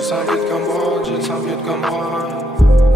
le sein comme Rod, j'ai le comme Rod.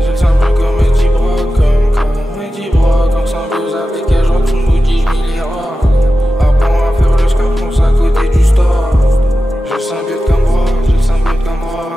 J'ai le comme Eddie Brock, comme, Eddie Brock. On s'engueuse avec un genre, tu nous dis, je. Apprends à faire le score, on à côté du store. J'ai le comme Rod, j'ai le comme Rod.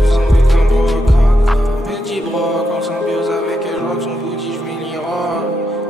J'ai le comme Brock, comme Eddie Brock. On s'engueuse avec un genre, tu nous dis, je.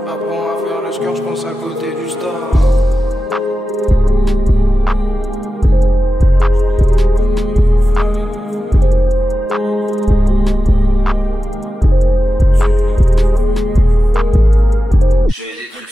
Apprends à faire le score, je pense à côté du store.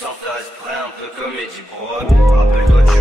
un peu comme Eddie Brock. Rappelle-toi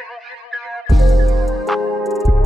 Thank you.